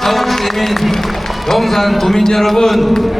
서울 시민, 용산 구민 여러분,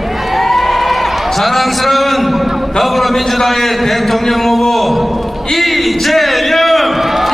자랑스러운 더불어민주당의 대통령 후보 이재명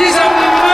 이상입니다.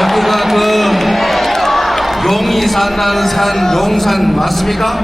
여기가 그 용이 산다는 산 용산 맞습니까?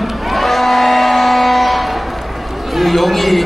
그 용이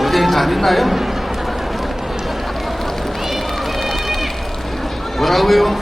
어디 가있나요? 뭐라고요?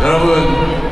여러분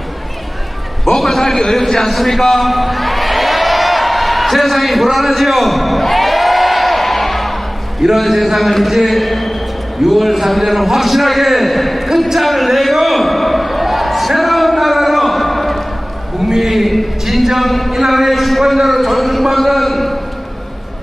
먹고 살기 어렵지 않습니까? 세상이 불안하지요? 이런 세상을 이제 6월 3일에는 확실하게 끝장을 내고 새로운 나라로 국민이 진정 이 나라의 주권자로 존중받는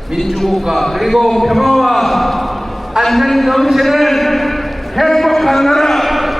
민주국가 그리고 평화와 안전이 넘치는 행복한 나라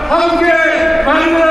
함께 만들어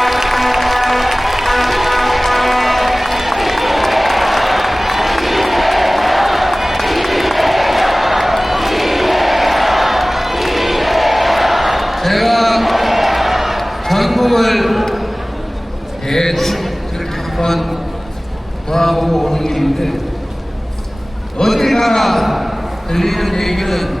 가나 들리는 얘기는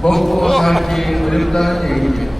먹고 살기 어렵다는 얘기입니다.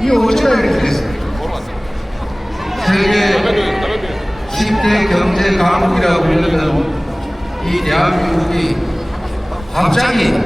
이게 어쩌다 이렇게 됐습니까? 세계 10대 경제 강국이라고 불리는 이 대한민국이 갑자기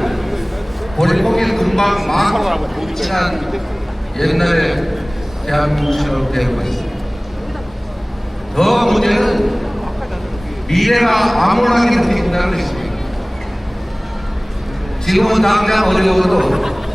보리고기를 금방 막 지난 옛날에 대한민국처럼 되어버렸습니다. 더 문제는 미래가 암울하게 느낀다는 것입니다. 지금은 당장 어려워도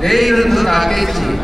내일은 더 낫겠지.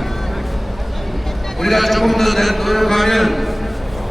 우리가 조금 더 노력하면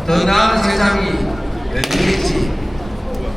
더 나은 세상이 열리겠지.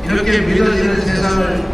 이렇게 믿어지는 세상을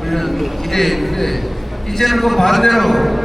우리는 기대했는데 이제는 그 반대로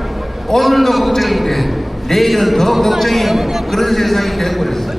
오늘도 걱정인데 내일은 더 걱정인 그런 세상이 되어버렸어요.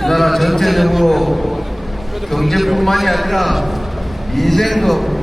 우리나라 전체적으로 경제뿐만이 아니라 인생도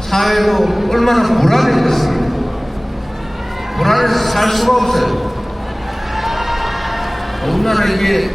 사회도 얼마나 불안해졌습니다. 불안해서 살 수가 없어요. 더군다나 이게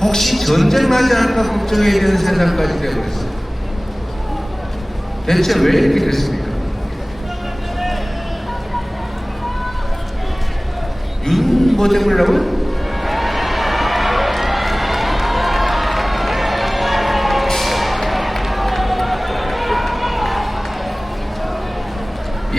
혹시 전쟁 나지 않을까 걱정해야 되는 세상까지 되어버렸어요. 대체 왜 이렇게 됐습니까? 윤뭐 때문이라고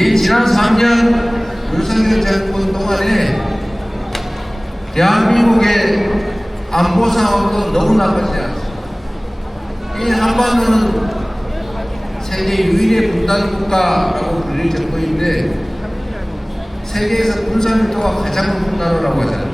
이 지난 3년 윤석열 정권 동안에 대한민국의 안보 상황도 너무 나빠지지 않습니다. 이 한반도는 세계 유일의 분단 국가라고 불릴 정도인데 세계에서 군사 밀도가 가장 높은 나라라고 하잖아요.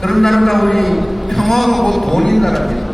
그런 나라가 우리 평화가 곧 돈인 나라입니다.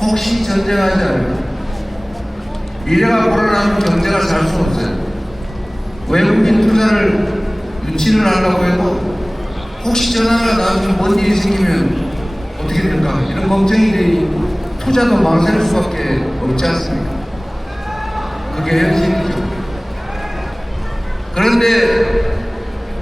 혹시 전쟁하지 않을까? 미래가 불안하면 경제가 살수 없어요. 외국인 투자를 유치를 하려고 해도 혹시 전화가 나중에 뭔 일이 생기면 어떻게 될까? 이런 걱정이 투자도 망설일 수밖에 없지 않습니까? 그게 현실이죠. 그런데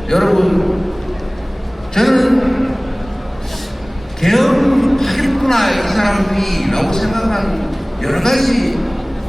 여러분, 저는 개헌하겠구나 이 사람들이 라고 생각한 여러 가지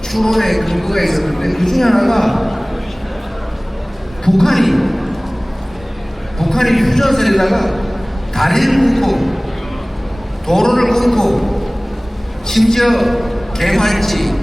추론의 근거가 있었는데 그 중에 하나가 북한이 북한이 휴전선에다가 다리를 끊고 도로를 끊고 심지어 개발지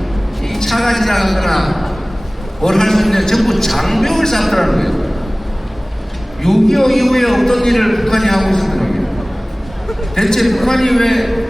이 차가 지나가거나 뭘 할 수 있는 전부 장벽을 쌓더라는 거예요. 6.25 이후에 어떤 일을 북한이 하고 있었던 겁니다. 대체 북한이 왜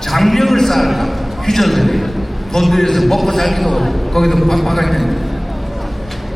장벽을 쌓을까? 휴전선에 돈 들여서 먹고 살기도 거기도 빡빡한데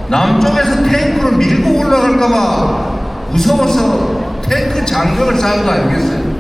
남쪽에서 탱크로 밀고 올라갈까봐 무서워서 탱크 장벽을 쌓은 거 아니겠어요?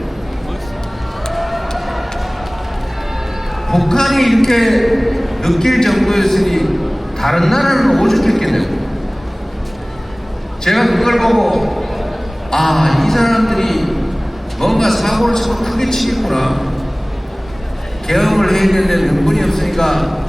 북한이 이렇게 느낄 정도였으니 다른 나라는 오죽했겠냐고 제가 그걸 보고 아 이 사람들이 뭔가 사고를 참 크게 치겠구나 개혁을 해야 되는데 명분이 없으니까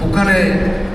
북한에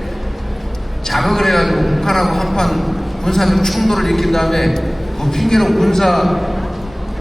자극을 해가지고 북한하고 한판 군사적 충돌을 일으킨 다음에 그 핑계로 군사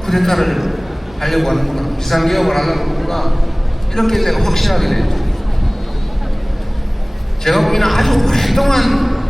쿠데타를 하려고 하는구나 비상개혁을 하려고 하는구나 이렇게 제가 확신하게 됐죠 제가 보기에는 아주 오랫동안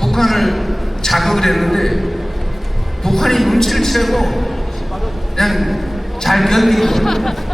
북한을 자극을 했는데 북한이 눈치를 채고 그냥 잘 견디고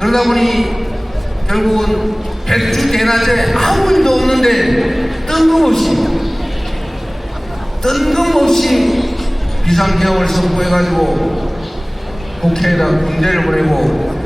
그러다 보니 결국은 백주 대낮에 아무 일도 없는데 뜬금없이 뜬금없이 비상개혁을 선포해가지고 국회에다 군대를 보내고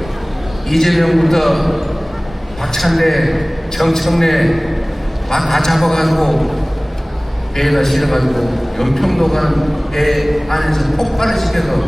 이재명부터 박찬대, 정청래 막 다 잡아가지고 배에다 실어가지고 연평도 가는 배 안에서 폭발을 시켜서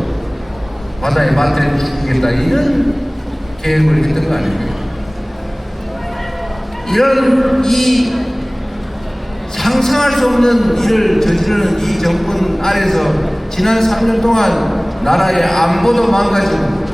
바다에 맞대를 죽이겠다. 이런 계획을 했던 거 아닙니까? 이런 이 상상할 수 없는 일을 저지르는 이 정권 아래서 지난 3년 동안 나라의 안보도 망가지고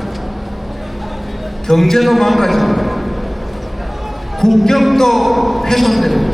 경제도 망가지고 국격도 훼손되고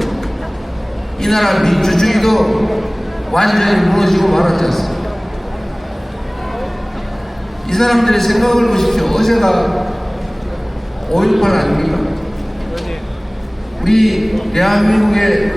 이 나라 민주주의도 완전히 무너지고 말았지 않습니까? 이 사람들의 생각을 보십시오. 어제가 5.18 아닙니까? 우리 대한민국의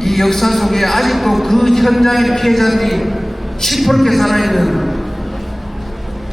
이 역사 속에 아직도 그 현장의 피해자들이 시퍼렇게 살아있는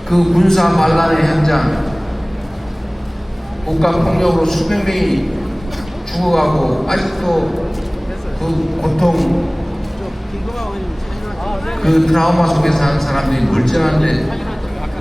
그 군사 반란의 현장 국가폭력으로 수백 명이 죽어가고 아직도 그 고통 그 트라우마 속에 사는 사람들이 멀쩡한데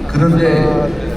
그런데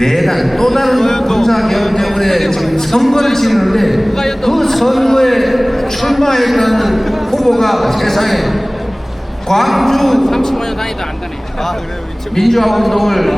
내란 또 다른 군사 개혁 때문에 지금 선거를 치르는데 그 선거에 출마했다는 후보가 세상에 광주 35년 다니도 안다네. 민주화 운동을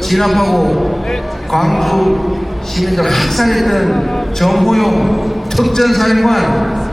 진압하고 광주 시민들을 학살했던 정호용 특전사령관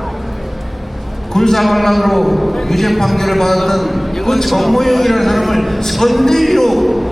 군사관람으로 유죄 판결을 받았던 그 정호용이라는 사람을 선대위로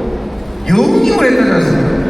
영입을 했다지 않습니까?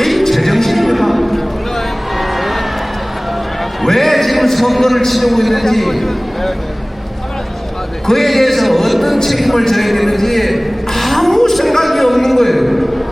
이 제정신입니까? 왜 지금 선거를 치르고 있는지 그에 대해서 어떤 책임을 져야 되는지 아무 생각이 없는 거예요.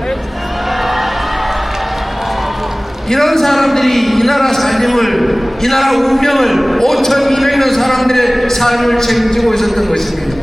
이런 사람들이 이 나라 살림을, 이 나라 운명을 5,200명 사람들의 삶을 책임지고 있었던 것입니다.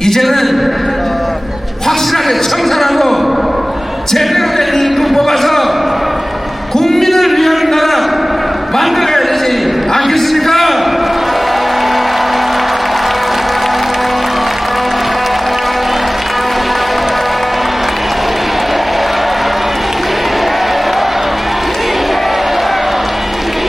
이제는 확실하게 청산하고 제대로 된 일꾼 뽑아서 국민을 위한 나라 만들어야 되지 않겠습니까?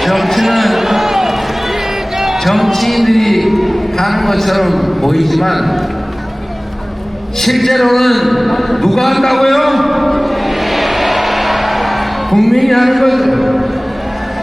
정치는 정치인들이 하는 것처럼 보이지만 실제로는 누가 한다고요? 국민이 하는 거죠.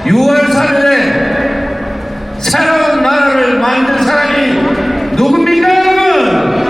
6월 3일에 새로운 나라를 만든 사람이 누굽니까, 여러분?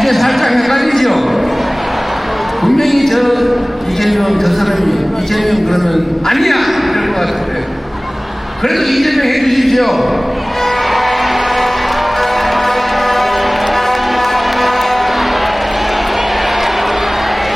이제 살짝 헷갈리죠? 분명히 저 이재명 저 사람이 이재명 그러면 아니야! 이럴 것 같은데. 그래도 이재명 해주십시오.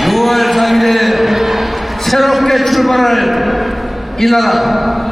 6월 3일에 새롭게 출발할 이 나라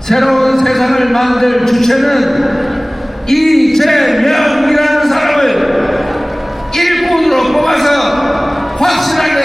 새로운 세상을 만들 주체는 이재명이라는 사람을 일꾼으로 뽑아서 확실하게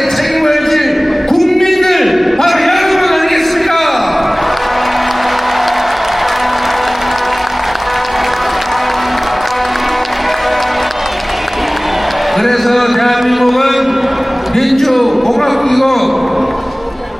대한민국은 민주공화국이고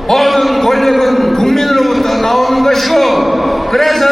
모든 권력은 국민으로부터 나오는 것이고 그래서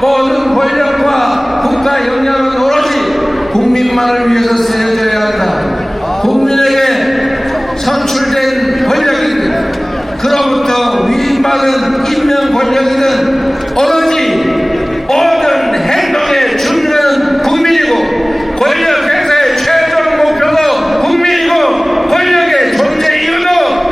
모든 권력과 국가 역량은 오로지 국민만을 위해서 쓰여져야 한다. 국민에게 선출된 권력이든 그로부터 위임받은 임명 권력이든 오로지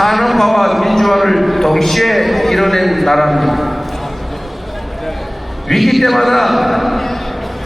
산업화와 민주화를 동시에 이뤄낸 나라입니다. 위기 때마다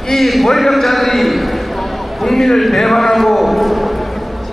이 권력자들이 국민을 배반하고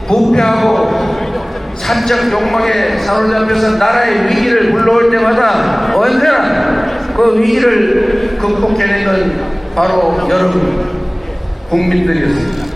부패하고 사적 욕망에 사로잡혀서 나라의 위기를 불러올 때마다 언제나 그 위기를 극복해낸 건 바로 여러분 국민들이었습니다.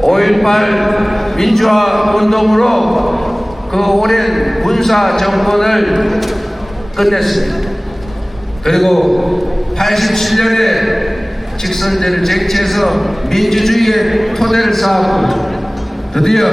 5.18 민주화 운동으로 그 오랜 군사 정권을 끝냈습니다. 그리고 87년에 직선제를 쟁취해서 민주주의의 토대를 쌓았고 드디어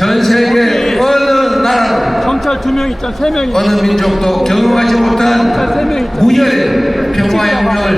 전 세계 어느 나라도 경찰 두 명 있잖아, 세 명이. 어느 민족도 경험하지 못한 무혈의 평화혁명을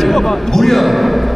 무려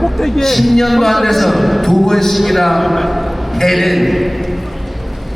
꼭대기에 10년도 안 돼서 두 번씩이나 해낸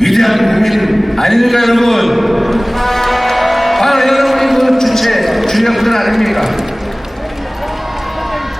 위대한 국민 아닙니까 여러분? 바로 여러분이 그 주체 주역들 아닙니까?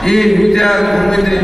이 위대한 국민들이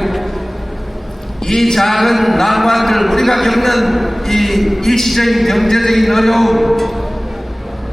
이 작은 난관들 우리가 겪는 이 일시적인 경제적인 어려움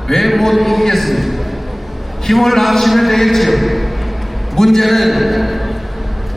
왜 못 이기겠습니까? 힘을 합치면 되겠지요. 문제는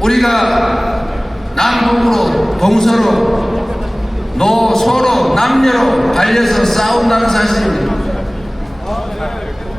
우리가 남북으로 동서로 노 서로 남녀로 갈려서 싸운다는 사실입니다.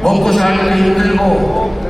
먹고 살기도 힘들고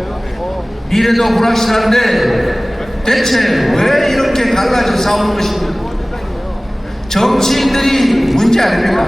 미래도 불확실한데 대체 왜 이 렇게 갈라져 싸우는 것입니까? 정치인들이 문제 아닙니까?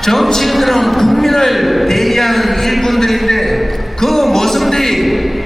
정치인들은 국민을 대리하는 일꾼들인데 그 모습들이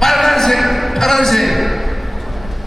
빨간색, 파란색,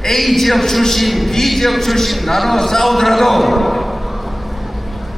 A 지역 출신, B 지역 출신 나눠 싸우더라도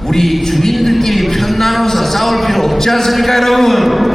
우리 주민들끼리 편 나눠서 싸울 필요 없지 않습니까, 여러분?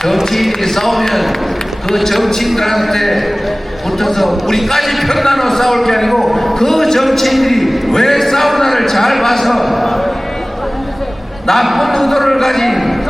정치인이 싸우면 그 정치인들한테 붙어서 우리까지 편 나눠 싸울 게 아니고 그 정치인들이 왜 싸우나를 잘 봐서 나쁜 의도를 가진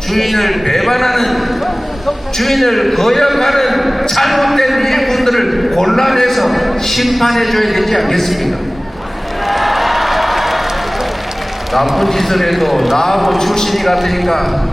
주인을 배반하는 주인을 거역하는 잘못된 일꾼들을 골라내서 심판해줘야 되지 않겠습니까? 나쁜 짓을 해도 나하고 출신이 같으니까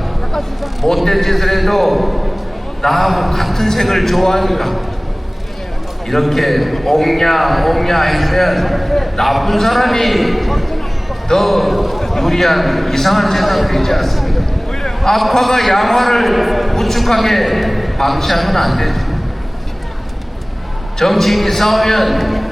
못된 짓을 해도 나하고 같은 색을 좋아하니까 이렇게 옹냐 옹냐 해주면 나쁜 사람이 더 유리한 이상한 세상 되지 않습니까? 악화가 양화를 우축하게 방치하면 안 되죠. 정치인이 싸우면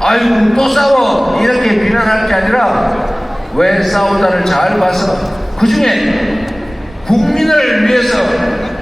아이고 또 싸워 이렇게 비난할 게 아니라 왜 싸우다를 잘 봐서 그 중에 국민을 위해서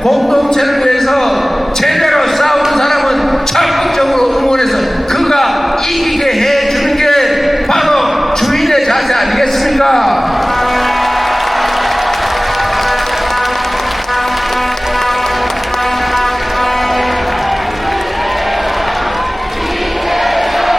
공동체를 위해서 제대로 싸우는 사람은 적극적으로 응원해서 그가 이기게 해주는 게 바로 주인의 자세 아니겠습니까?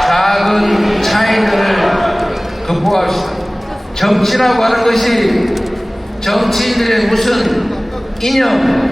작은 차이들을 극복합시다. 정치라고 하는 것이 정치인들의 무슨 이념,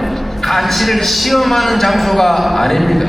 가치를 시험하는 장소가 아닙니다.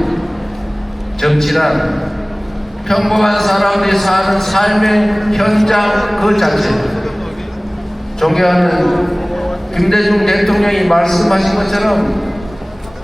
정치란 평범한 사람들이 사는 삶의 현장 그 자체. 존경하는 김대중 대통령이 말씀하신 것처럼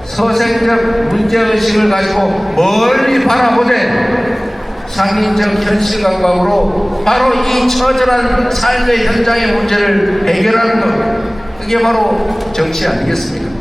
서생적 문제의식을 가지고 멀리 바라보되 상인적 현실 감각으로 바로 이 처절한 삶의 현장의 문제를 해결하는 것 그게 바로 정치 아니겠습니까?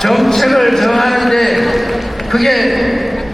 정책을 정하는데 그게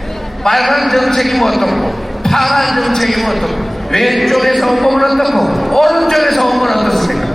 빨간 정책이면 어떻고 파란 정책이면 어떻고 왼쪽에서 오면 어떻고 오른쪽에서 오면 어떻습니까?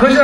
그저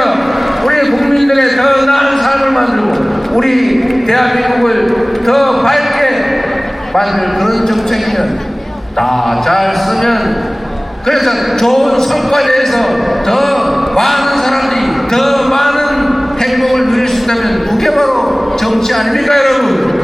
우리 국민들의 더 나은 삶을 만들고 우리 대한민국을 더 밝게 만들 그런 정책이면 다 잘 쓰면 그래서 좋은 성과 에 대해서 더 많은 사람들이 더 많은 행복을 누릴 수 있다면 그게 바로 정치 아닙니까 여러분?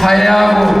화해하고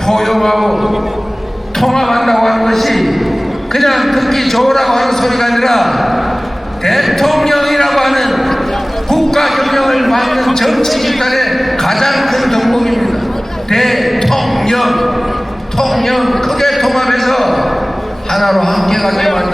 포용하고 통합한다고 하는 것이 그냥 듣기 좋으라고 하는 소리가 아니라 대통령이라고 하는 국가 경영을 맡는 정치 집단의 가장 큰 덕목입니다. 대통령, 통령 크게 통합해서 하나로 함께 가게 것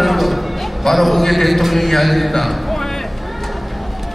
바로 그게 대통령이 할 일이다.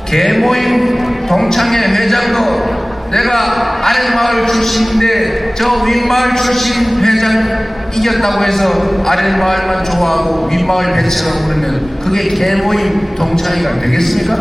개모임 동창회 회장도 내가 아랫마을 출신인데 저 윗마을 출신 회장 이겼다고 해서 아랫마을만 좋아하고 윗마을 배치하고 그러면 그게 개모임 동창회가 되겠습니까?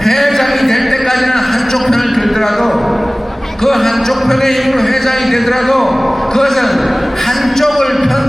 회장이 될 때까지는 한쪽 편을 들더라도 그 한쪽 편의 힘으로 회장이 되더라도 그것은 한쪽을 편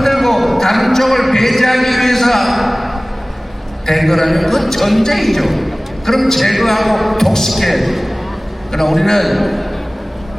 쪽을 배제하기 위해서 된 거라면 그건 전쟁이죠. 그럼 제거하고 독식해. 그러나 우리는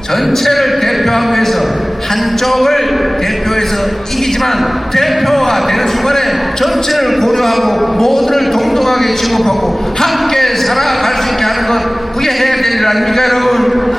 전체를 대표하기 위해서 한쪽을 대표해서 이기지만 대표가 되는 순간에 전체를 고려하고 모두를 동등하게 취급하고 함께 살아갈 수 있게 하는 것 그게 해야 될 일 아닙니까 여러분?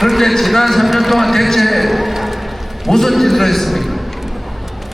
그런데 지난 3년 동안 대체 무슨 짓을 했습니까?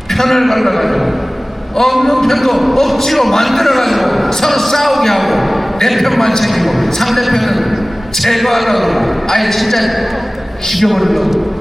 편을 갈라가지고 없는 편도 억지로 만들어가지고 서로 싸우게 하고 내 편만 챙기고 상대편은 제거하려고 그러고 아예 진짜 죽여버리려고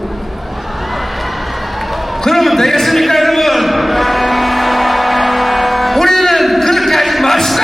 그러면 되겠습니까 여러분? 우리는 그렇게 하지 맙시다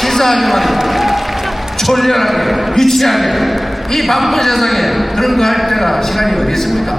시사하기만 졸렬하게 유치하게 이 바쁜 세상에 그런 거 할 때가 시간이 어디 있습니까?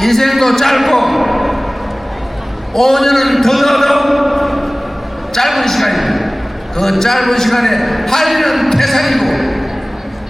인생도 짧고 5년은 더더더 짧은 시간입니다. 그 짧은 시간에 할 일은 태산이고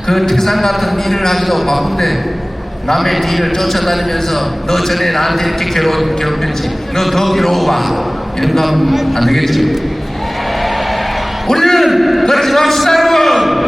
그 태산 같은 일을 하기도 바쁜데 남의 뒤를 쫓아다니면서 너 전에 나한테 이렇게 괴롭, 괴롭혔지 너 더 괴로워봐 이런 거 하면 안 되겠지 우리는 그러지 맙시다 여러분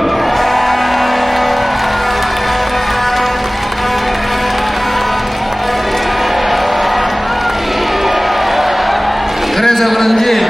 그래서 그런지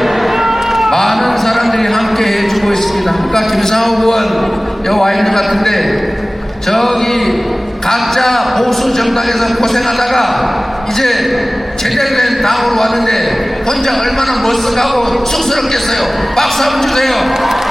많은 사람들이 함께 해주고 있습니다. 아까 김상호 의원 여기 와 있는 것 같은데 저기 각자 보수 정당에서 고생하다가 이제 제대로 된 당으로 왔는데 혼자 얼마나 멋쩍하고 쑥스럽겠어요. 박수 한번 주세요.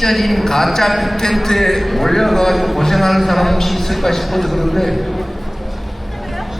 가짜 빅텐트에 몰려가지고 고생하는 사람 혹시 있을까 싶어서 그런데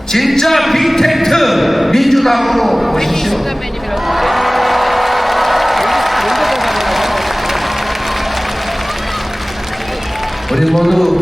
진짜 빅텐트 민주당으로 오십시오. 우리 모두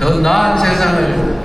더 나은 세상을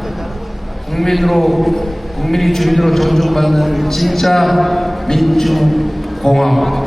국민으로 국민이 주민으로 존중받는 진짜 민주공화국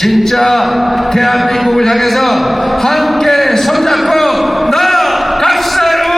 진짜 대한민국을 향해서 함께 손잡고 나아갑시다 여러분!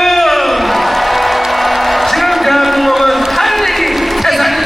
지금 대한민국은 할 일이 세상이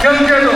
경제도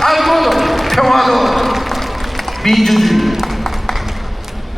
안보도 평화도 민주주의.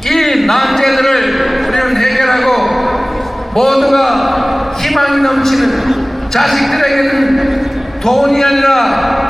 이 난제들을 우리는 해결하고 모두가 희망이 넘치는 자식들에게는 돈이 아니라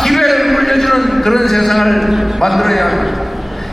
그런 세상을 만들어야 합니다.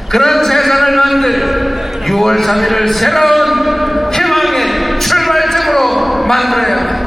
그런 세상을 만들 6월 3일을 새로운 희망의 출발점으로 만들어야 합니다.